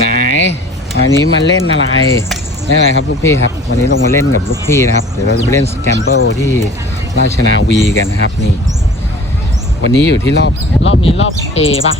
ไหนวันนี้มาเล่นอะไรเล่นอะไรครับลูกพี่ครับ วันนี้ลงมาเล่นกับลูกพี่นะครับ เดี๋ยวเราจะไปเล่นสแกมเบิลที่ราชนาวีกันนะครับนี่ วันนี้อยู่ที่รอบรอบนี้รอบ A ป่ะ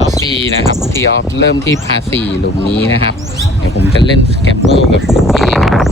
รอบ B นะครับทีออฟเริ่มที่พาสี่หลุมนี้นะครับ เดี๋ยวผมจะเล่นสแกมเบิลกับลูกพี่ครับ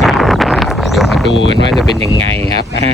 เดี๋ยวมาดูกันว่าจะเป็นยังไงครับอ่า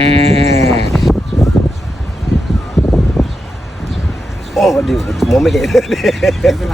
โอ้เดี๋ยวมองไม่เห็น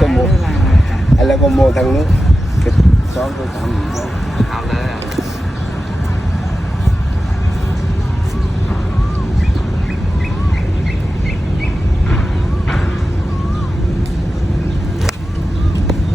ก็มอง อะไรก็มองทางนู้นสองตัวสามเอาเลย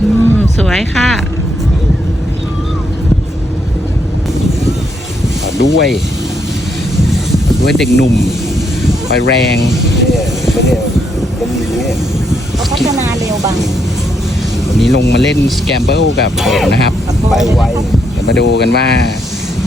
อืม สวยค่ะต่อด้วยต่อด้วยเด็กหนุ่มไฟแรงเนี่ยไม่ได้มันมีเนี่ยเขาพัฒนาเร็วบัง วันนี้ลงมาเล่นสแกมเบิลกับผมนะครับ ไปไวเดี๋ยวมาดูกันว่า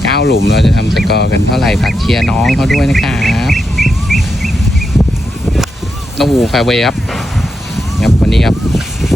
เก้าหลุมเราจะทำสกอร์กันเท่าไหร่ฝากเชียร์น้องเขาด้วยนะครับโอ้โหแฟร์เวย์ครับครับวันนี้ครับ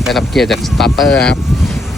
ได้รับเกียรติจากสตาร์เตอร์ครับ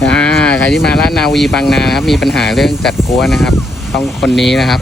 อ่าใครที่มาลาดนาวีบางนานะครับ มีปัญหาเรื่องจัดกวนนะครับ ต้องคนนี้นะครับ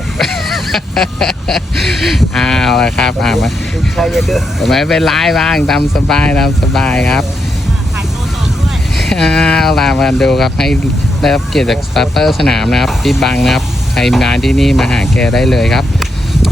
เอาละครับอ่ามาใช่เด้อไม่เป็นไรบ้างตามสบายตามสบายครับ ลามาดูครับให้ได้รับเกียรติจากสตาร์เตอร์สนามนะครับพี่บังนะครับใครมาที่นี่มาหาแกได้เลยครับ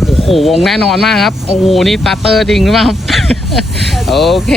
โอ้โหวงแน่นอนมากครับโอ้โหนี่สตาร์เตอร์จริงหรือเปล่าครับโอเค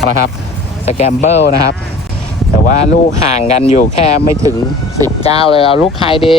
เอาละครับสแกมเบิลนะครับ แต่ว่าลูกห่างกันอยู่แค่ไม่ถึงสิบเก้าเลยเอาลูกใครดี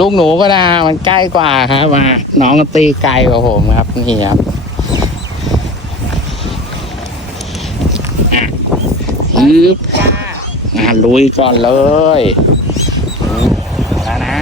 ลูกหนูก็ได้มันใกล้กว่าครับมาน้องตีไกลกว่าผมครับนี่ครับอะ อึ๊บจ้าอะลุยก่อนเลยแล้วนะ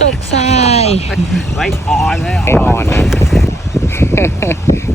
ตกทราย ไว้ออนไว้ออนนะ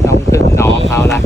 ต้องถึงน้องเขาละ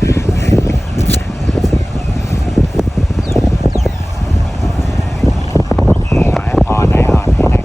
ให้ออนให้ออนให้ได้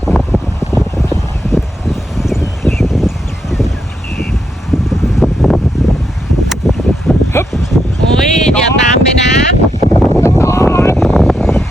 โอ้ย เดี๋ยวตามไปนะ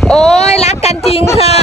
โอ้ย รักกันจริงค่ะ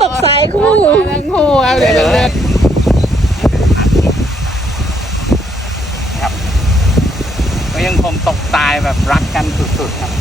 ตกสายคู่ ทั้งคู่ครับเดี๋ยวเลยครับก็ยังคงตกตายแบบรักกันสุดๆครับ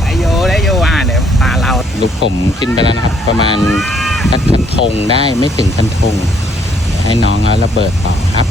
ได้โยได้โยอะเดี๋ยวพาเราลูก กินไปแล้วนะครับ ประมาณคันคันธงได้ไม่ถึงคันธงให้น้องเขาระเบิดต่อครับ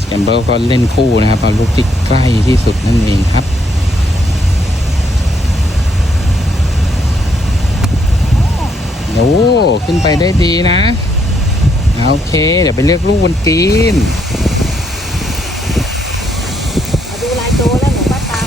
สแกมเบิลก็เล่นคู่นะครับเอาลูกที่ใกล้ที่สุดนั่นเองครับโอ้ขึ้นไปได้ดีนะ โอเค เดี๋ยวไปเลือกลูกบนกรีน ดูลายโจแล้วหนูก็ตาม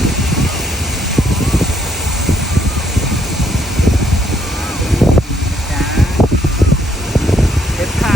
จ้าเป็นผ้า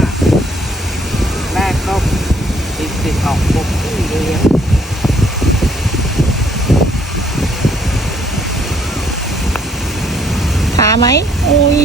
แรกก็ติดติดออกปกที่เลี้ยง พาไหมอุ้ย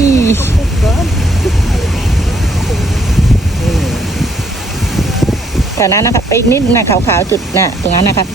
แถวนั้นนะครับไปอีกนิดนะขาวๆจุดน่ะตรงนั้นนะครับ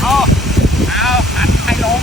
เอาเอาหันไปลง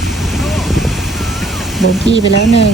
โบกี้ไปแล้วหนึ่ง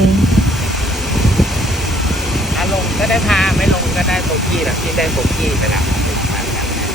ถ้าลงก็ได้พาไม่ลงก็ได้โบกี้แบบที่ได้โบกี้ไปแล้วครับเป็นแบบนั้นนะ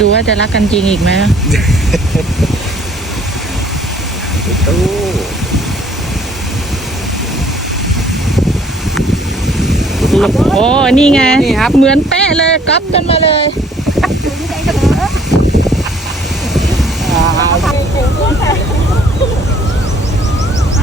ดูว่าจะรักกันจริงอีกไหมตู้ โอ้นี่ไงนี่ครับเหมือนเป๊ะเลยก๊อปกันมาเลย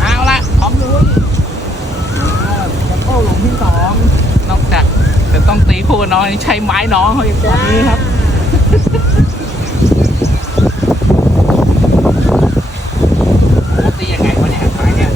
เอาละพร้อมลุยเอาจะเข้าหลุมที่สองต้องตีคู่กับน้องใช้ไม้น้องเขาอย่างนี้ครับ โอ้ตียังไงวะเนี่ยไม้เนี่ย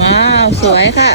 ฮะ ว้าวสวยค่ะ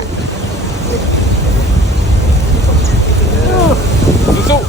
สู้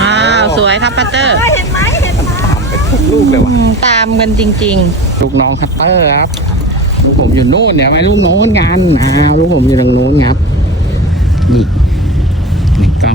ว้าวสวยครับปัตเตอร์ๆตามไปทุกลูกเลยว่ะอืมตามกันจริง ลูกน้องคัตเตอร์ครับ ลูกผมอยู่นู่นเดี๋ยวไปลูกโน้นกันอ้าวลูกผมอยู่ตรงโน้นครับนี่นี่ต้อง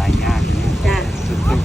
ลายยากเนี่ย ๆ จ้ะ สุด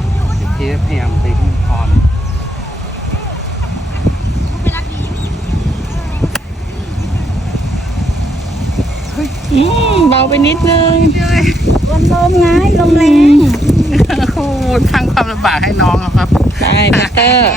ๆเดี๋ยวพี่พยายามตีขึ้นคอน อืมเบาไป นิดนึงวันลมไงลมแรงโอ้โหสร้างความลำบากให้น้องครับไปปัตเตอร์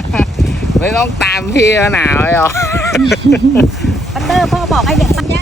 ไม่ต้องตามพี่แล้วหนาวเลยเหรอปัตเตอร์พ่อบอกให้เด็กทำได้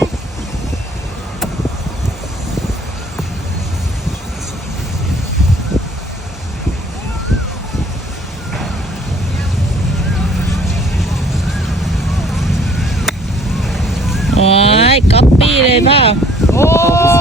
โอ้ยก๊อปปี้เลยเปล่า โอ้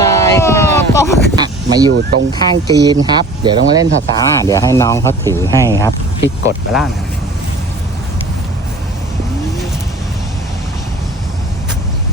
ทรายค่ะ ต้องอะ มาอยู่ตรงข้างจีนครับ เดี๋ยวต้องมาเล่นสตาร์เดี๋ยวให้น้องเขาถือให้ครับพี่กดไปแล้วนะ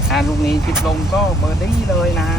ถ้าลูกนี้ชิดลงก็เบอร์ดี้เลยนะ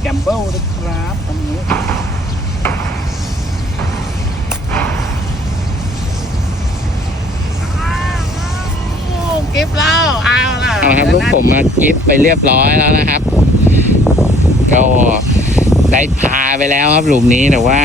แกมเบิลด้วยครับตรงนี้กิฟแล้วเอาละเอาครับลูกผมมากิฟไปเรียบร้อยแล้วนะครับ ก็ได้ พาไปแล้วครับหลุมนี้แต่ว่า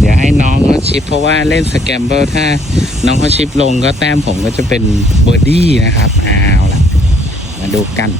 เดี๋ยวให้น้องเขาชิป เพราะว่าเล่นสแกมเบิลถ้าน้องเขาชิปลงก็แต้มผมก็จะเป็นเบอร์ดี้นะครับเอาล่ะ มาดูกัน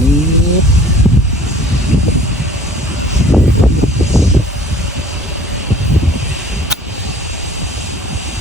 นี่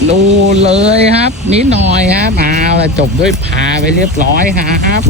ดูเลยครับ นิดหน่อยครับเอาละจบด้วยพาไปเรียบร้อยครับ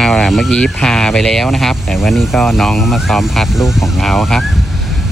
เอาละเมื่อกี้พาไปแล้วนะครับ แต่ว่านี่ก็น้องเขามาซ้อมพัดลูกของเราครับ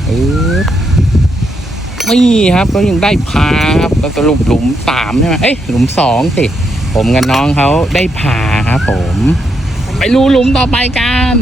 อึ๊บนี่ครับก็ยังได้พาครับก็สรุปหลุมสามใช่ไหมเอ้ยหลุมสองสิผมกับน้องเขาได้พาครับผม ไปรู้หลุมต่อไปกัน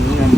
ำเงิน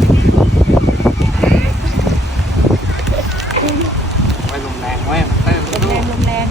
ไว้ลมแรงไว้เต้น ลมแรงลมแรง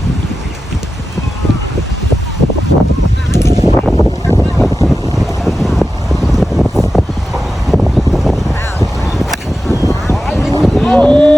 อื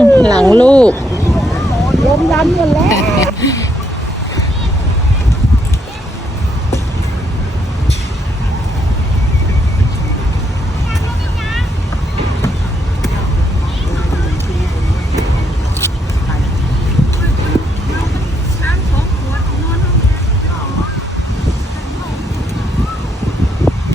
มหลังลูก ลมดันหมดแล้ว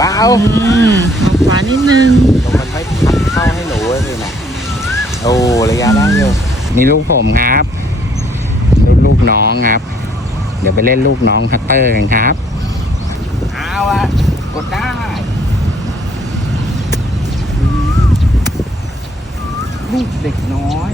ว้าว อืมออกขวานิดนึง ลงมันไม่ทันเข้าให้หนูเลยนะโอ้ระยะได้อยู่ นี่ลูกผมครับ ลูกลูกน้องครับ เดี๋ยวไปเล่นลูกน้องคัตเตอร์กันครับ เอาอะกดได้ลูกเด็กน้อย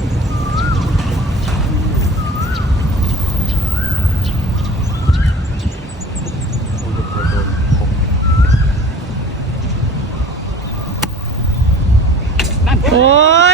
โอ้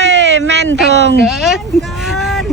ย แม่นทง เกิน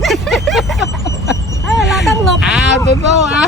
เออเราต้องหลบ อ้าวตัว โซ่อะ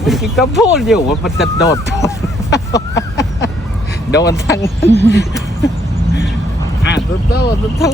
เมื่อกี้ก็พูดอยู่ว่ามันจะโดด โดนทั้งอะตัวโซ่ตัวโซ่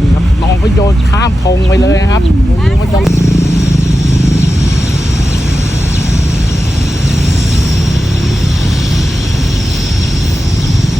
นี่น้องก็โยนข้ามพงไปเลยนะครับงูมันจะ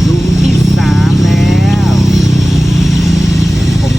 หลุมที่สามแล้วพง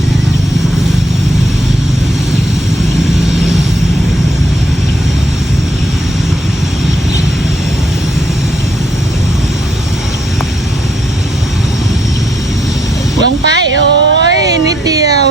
ๆ ลงไป โอ้ยนิดเดียว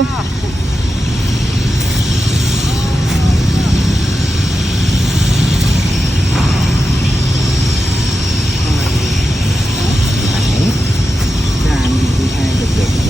การที่ให้เด็กๆโง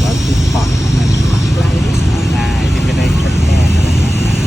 แล้วที่ปอดมันไหลได้ที่ไม่ได้กระแทกอะไรมากมาย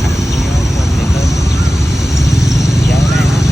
ครับแล้วคนจะเริ่มเดี๋ยวได้ครับ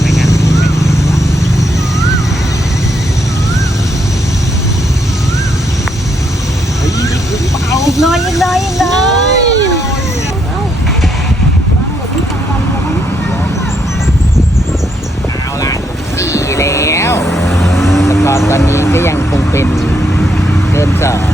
ไม่งั้นไม่เฮ้ยหรือเปล่า อีกห น้อยอีกน้อยอีกน้อยเอาล่ะดีแล้วแล้วก็ตอนนี้ก็ยังคงเป็นเดินสอง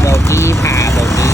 โบกี้พาโบกี้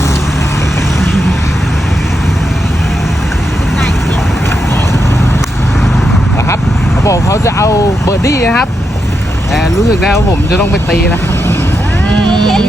นะครับเขาบอกเขาจะเอาเบอร์ดี้นะครับ แต่รู้สึกแล้วาผมจะต้องไปตีนะครับ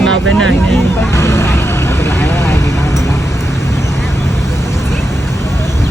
เราไปไหนเนี่ยไม่เป็นไรไม่เป็นไรดีมากดีมาก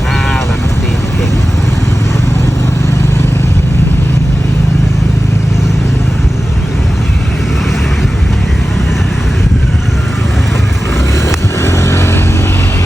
อ้าวแล้วน้องตีเก่ง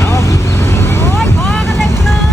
โอ้ยพอกันเลยเนาะ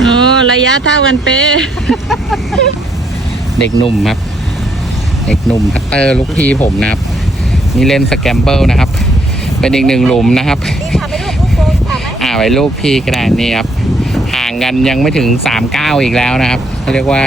โอ้ระยะ เท่ากันเป๊ะเด็กหนุ่มครับ เด็กหนุ่มพัตเตอร์ลูกพี่ผมนะครับนี่เล่นสแกมเบิลนะครับ เป็นอีกหนึ่งหลุมนะครับนี่พาไปลูกลูกโป่งพาไหมอ่าไว้ลูกพี่ก็ได้นี่ครับห่างกันยังไม่ถึงสามเก้าอีกแล้วนะครับเขาเรียกว่า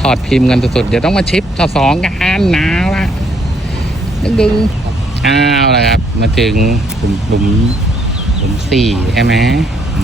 ถอดพิมพ์กันสุดๆเดี๋ยวต้องมาชิปต่อสองกันหนาวละดึงดึงอ้าวแล้วครับ มาถึงหลุมหลุมหลุมสี่ใช่ไหม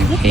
โอเค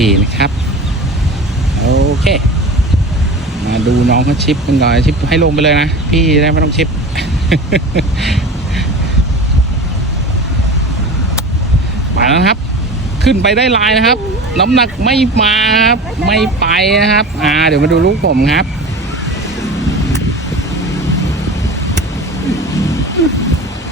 รีนะครับ โอเค มาดูน้องเขาชิปกันก่อนชิปให้ลงไปเลยนะ พี่ได้ไม่ต้องชิป มาแล้วครับ ขึ้นไปได้ลายนะครับ น้ำหนักไม่มาครับ ไม่ไปนะครับ อ่า เดี๋ยวมาดูลูกผมครับ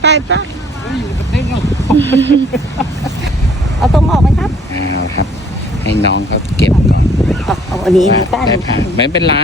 ไปไปไปเอาตรงออกไหมครับอ้าวครับ ให้น้องเขาเก็บก่อนเอาเอาอันนี้ว่าป้าได้ผ่านไม่เป็นไร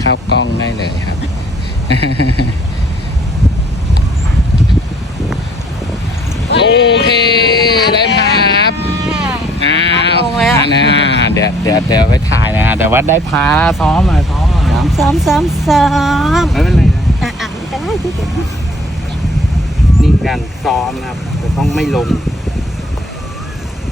เข้ากล้องได้เลยครับโอเคได้ผ่านครับอ้าวอันนี้เดี๋ยวเดี๋ยวเดี๋ยวไปถ่ายนะแต่ว่าได้พาซ้อมหน่อยซ้อมหน่อยซ้อมซ้อมซ้อมไม่เป็นไรนะ อะอะไม่เป็นไรพี่เก็บให้ นี่ การซ้อมนะครับจะต้องไม่ลง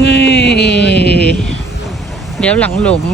นี่เดี๋ยวหลังหลุม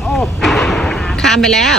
โอ้ข้ามไปแล้ว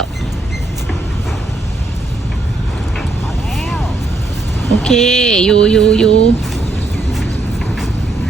โอเค อยู่อยู่อยู่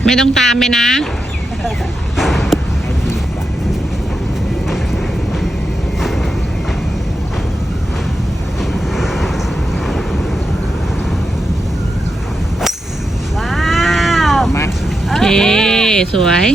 ไม่ต้องตามไปนะ ว้าว มา โอเค สวย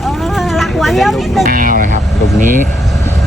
เออหลักหัวเลี้ยวนิดนึงอ้าวนะครับหลุมนี้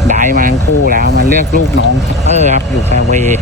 ได้มาทั้งคู่แล้วมาเลือกลูกน้องเออครับ อยู่แฟร์เวย์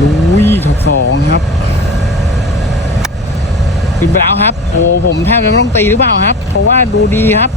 ลุยท็อปสองครับขึ้นไปแล้วครับ โอ้ผมแทบจะไม่ต้องตีหรือเปล่าครับ เพราะว่าดูดีครับ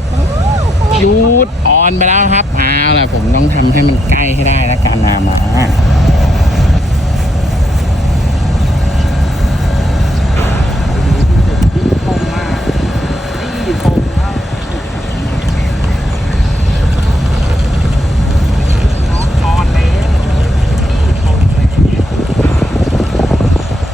ยูดออนไปแล้วครับอ้าวล่ะผมต้องทำให้มันใกล้ให้ได้แล้วกันนะมา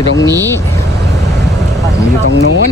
อร์ตีมาอยู่ตรงนี้ ผมอยู่ตรงนู้น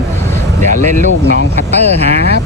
เดี๋ยวเล่นลูกน้องพัตเตอร์ครับ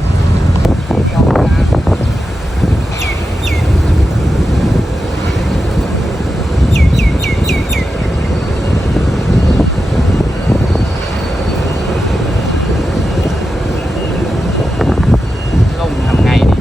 ล่มทำไงนี่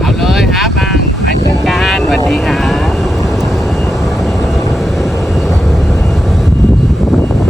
เอาเลยครับอังอันเชิญการสวัสดีครับ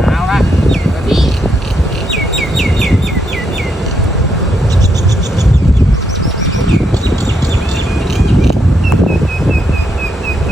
เอาละสวัสดี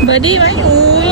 เบอร์ดี้ไหมอุ้ย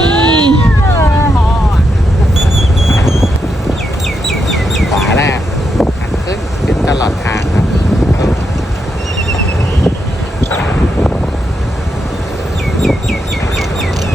ขวาแรกหันขึ้นขึ้นตลอดทางครับ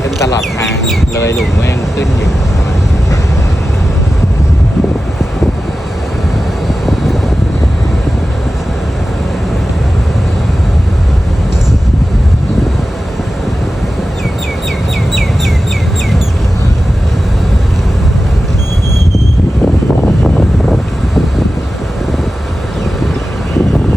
ขึ้นตลอดทางเลยหลุมก็ยังขึ้นอยู่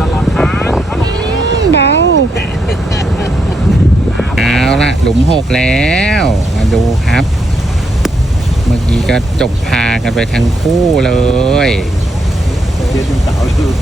ตลอดทาง เบา เอาละหลุมห กแล้ว มาดูครับ เมื่อกี้ก็จบพากันไปทั้งคู่เลยเดินสาวเดิน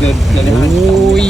เดินเดินอุ้ย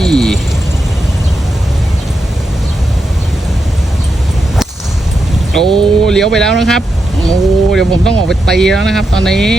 โอ้เลี้ยวไปแล้วนะครับ โอ้เดี๋ยวผมต้องออกไปตีแล้วนะครับ ตอนนี้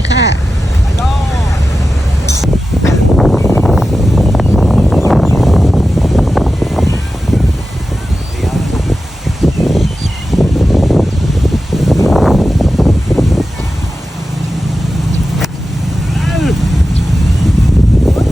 าสวยค่ะ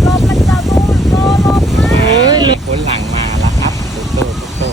ลมมันจะรูดโลลม โอ้ย คนหลังมาแล้วครับโตโต้โตโต้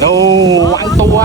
โอ้วางตัว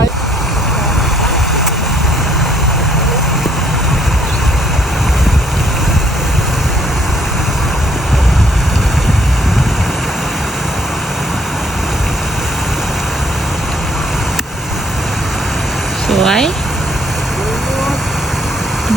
สวย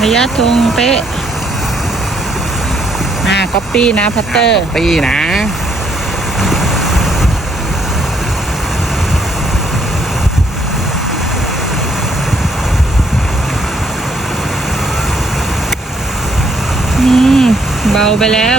ระยะทงเป๊ะ อ่าก๊อปปี้นะพัตเตอร์ตีนะ อืม เบาไปแล้ว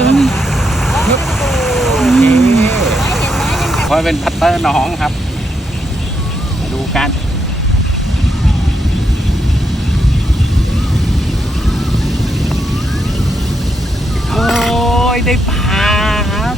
เพราะเป็นพัตเตอร์น้องครับ มาดูกันโยได้ปลาครับ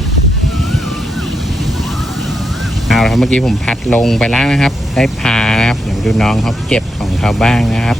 เอาละครับเมื่อกี้ผมพัดลงไปแล้วนะครับ ได้พานะครับเดี๋ยวดูน้องเขาเก็บของเขาบ้างนะครับ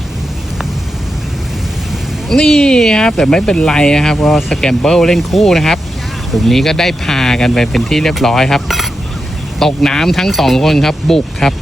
นี่ครับ แต่ไม่เป็นไรนะครับก็สแกมเบิลเล่นคู่นะครับกลุ่มนี้ก็ได้พากันไปเป็นที่เรียบร้อยครับ ตกน้ำทั้งสองคนครับ บุกครับ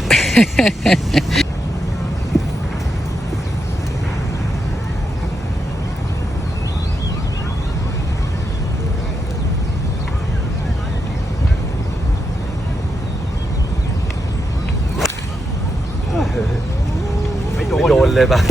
ไม่โดนเลยปะ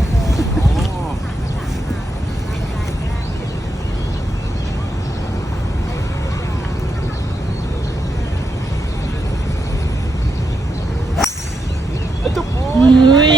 อุ้ย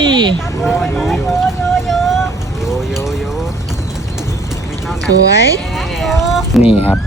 โยโยโยไม่เข้า สวย นี่ครับ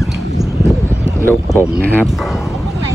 ลูกผมนะครับ พวกไหน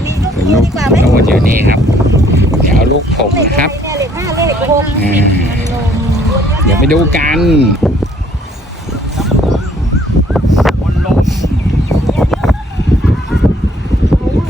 ลูกโดนอยู่นี่ครับ เดี๋ยวเอาลูกผมนะครับ เนี่ยเลขห้าเลขหก อ่าเดี๋ยวไปดูกัน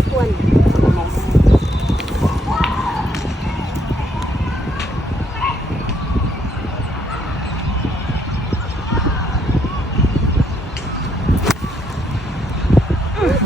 ส่วน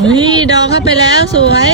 นี่ดอง เข้าไปแล้วสวย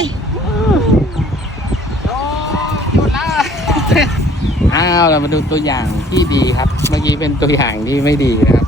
อ้าวเรามาดูตัวอย่างที่ดีครับ เมื่อกี้เป็นตัวอย่างที่ไม่ดีนะครับ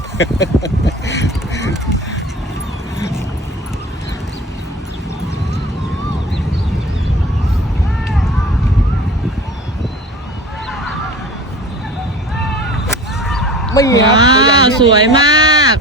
ไม่มีครับว้าตัวอย่างวที่สวยมาก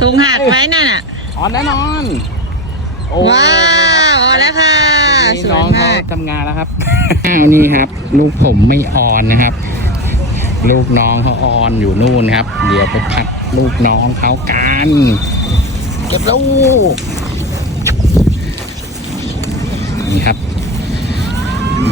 ธงหักไว้นั่นน่ะ อ๋อแน่นอน โอ้ ว้าวเอาแล้วค่ะนี่ สวน้ยองเขามากทำงานแล้วครับอ้าวนี่ครับ ลูกผมไม่ออนนะครับ ลูกน้องเขาออนอยู่นู่นครับ เดี๋ยวไปผัดลูกน้องเขากันเก็บลูกนี่ครับ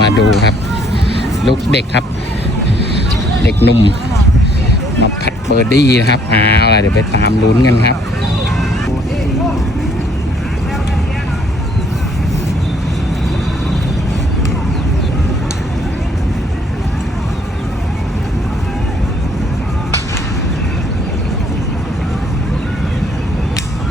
มาดูครับ ลูกเด็กครับ เด็กหนุ่มมาผัดเบอร์ดี้นะครับอ้าวล่ะเดี๋ยวไปตามลุ้นกันครับ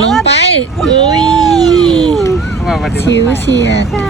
ลงไป อุ้ย ชิวเฉียดโอ้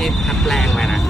นี่พัดแรงไปนะ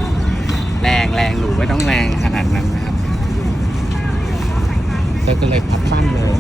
แรงแรงหนูไม่ต้องแรงขนาดนั้นนะครับแล้วก็เลยพัดปั้นเลย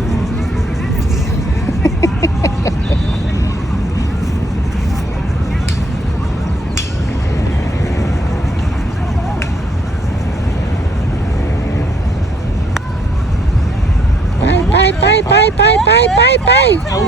ไป ไปไปไปไปไปโอ๊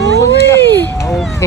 ยโอเค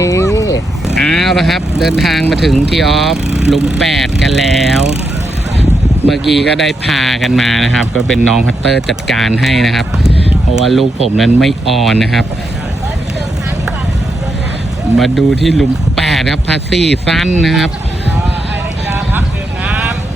เอาละครับ เดินทางมาถึงที่ออฟหลุมแปดกันแล้ว เมื่อกี้ก็ได้พากันมานะครับ ก็เป็นน้องพัตเตอร์จัดการให้นะครับ เพราะว่าลูกผมนั้นไม่ออนนะครับ มาดูที่หลุมแปดครับพาซี่สั้นนะครับ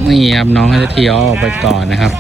นี่ครับน้องเขาจะทีอออกไปก่อนนะครับ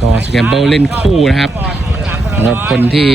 ก็สแกมเบิลเล่นคู่นะครับ แล้วคนที่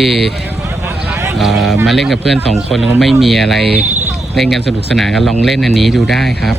มาเล่นกับเพื่อนสองคนแล้วก็ไม่มีอะไรเล่นกันสนุกสนานก็ลองเล่นอันนี้ดูได้ครับ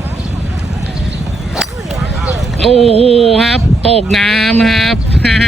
โอ้โหครับตกน้ำครับฮ่า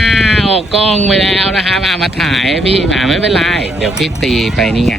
ออกกล้องไปแล้วนะครับมาถ่ายพี่มาไม่เป็นไร เดี๋ยวพี่ตีไปนี่ไง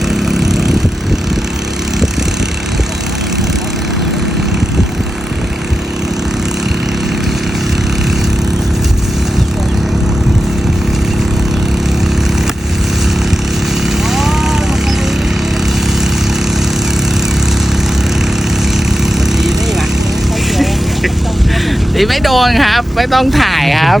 ตีไม่โดนครับ ไม่ต้องถ่ายครับ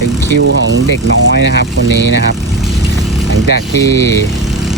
ถึงคิวของเด็กน้อยนะครับ คนนี้นะครับ หลังจากที่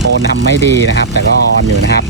โปนทำไม่ดีนะครับ แต่ก็ออนอยู่นะครับ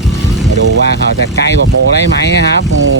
มาดูว่าเขาจะใกล้กว่าโปได้ไหมนะครับ โอ้โห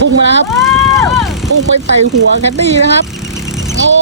พุ่งมาแล้วครับพุ่งไปใส่หัวแคดดี้นะครับ โอ้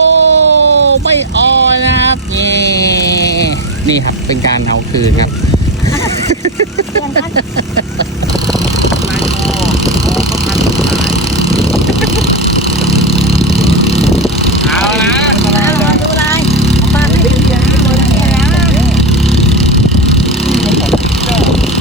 ไม่ออนนะครับเย่ นี่ครับเป็นการเอาคืนครับ เปลี่ยนกัน เอาละ ดูลายปากไม่ถึงเสียงเลยนะ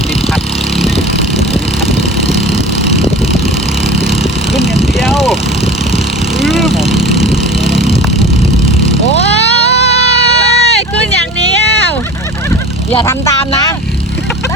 ติดพัดขึ้นอย่างเดียวอื้อ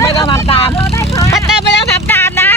ไม่ต้องทำตาม เราได้ของ พัตเตอร์ไม่ต้องทำตามนะ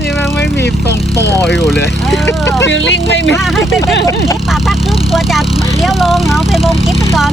นี่มันไม่มีตรง ปออยู่เลยเออฟิลลิ่งไม่มีถ้าให้เป็นเป็นวงกิฟต์อะถ้าครึ่งตัวจะเลี้ยวลงเอาเป็นวงกิฟต์ไปก่อน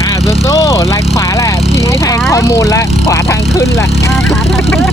อ่าโตโต้ไลายขวาแหละพี่ให้ขวาข้อมูลแล้วขวาทางขึ้นแหละอ่าขาทางขึ้น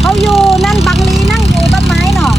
เขาอยู่นั่นบังลีนั่งอยู่ต้นไม้เนาะ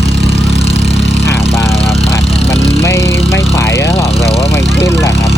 อ่าบาบาปัดมันไม่ไม่ขวายหรอกแต่ว่ามันขึ้นแหละครับ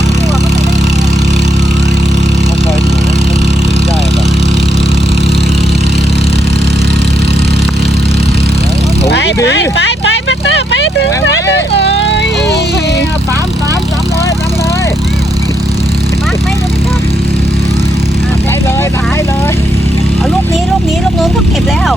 เขาคอยดูว่ามันได้แบบ ไปไปไปไปเตอร์ไปถึงไปถึงเอ้ย สามสามสามเลยสามเลย มาไปเลยไม่ต้องอ่า ได้เลยได้เลย เอาลูกนี้ลูกนี้ลูกนู้นเขาเก็บแล้ว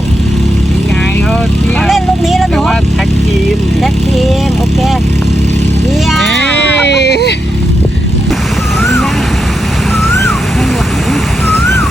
ยังไงเขาเนี่ เรา ย เล่นลูกนี้แล้วห เรีย นู กว่าแท็กทีม แท็กทีมโอเคเยี่ย เอ้ ม ย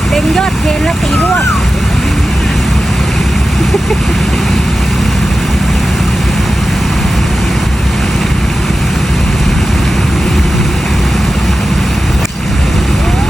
เป็นยอดเทรนแล้วตีรวด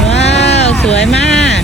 ว้าว สวยมาก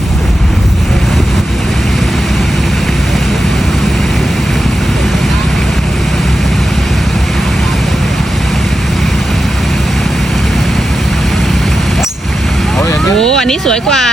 โอ้ยอย่างนี้ โอ้อันนี้ส วยกว่า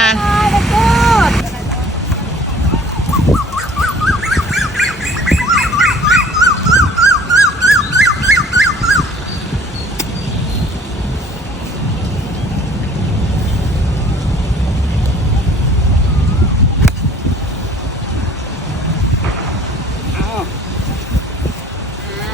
ไปกูด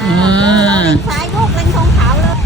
อ่า สายลูกเล่นทองขาวเลย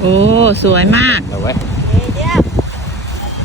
โอ้ สวยมากเอาไว้เยี่ยม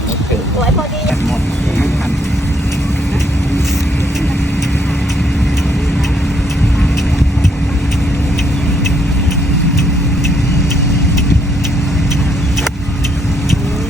ไม่ถึงสวยพอดีหมดไม่ทัน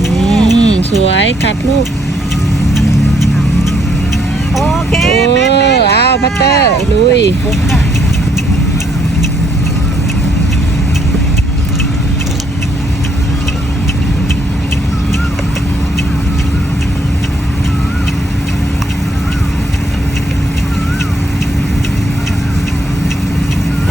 อืมสวยกัดลูก โอเค โอ้แป๊บนึงเอาพัตเตอร์ ลุย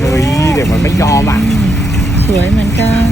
เฮ้ยเด็กมันไม่ยอมอะ สวยเหมือนกัน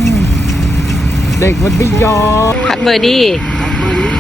เด็กมันไม่ยอมพัดเบอร์ดี้ครับมานี่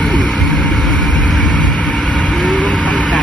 ตั้งใจ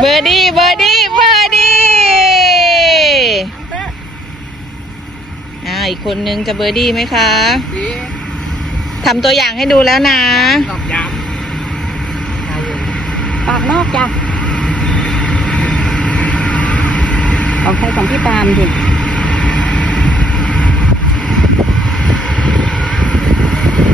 เบอร์ดี้เบอร์ดี้เบอร์ดี้อ่าอีกคนนึงจะเบอร์ดี้ไหมคะนี่ทำตัวอย่างให้ดูแล้วนะตอบย้ำใจเย็นปากนอกจ้ะ เอาใครของพี่ตามดิ